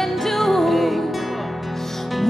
can do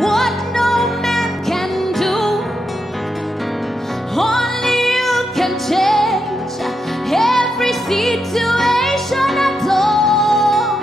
what no man can do. Only you can change every situation at all.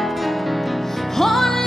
Only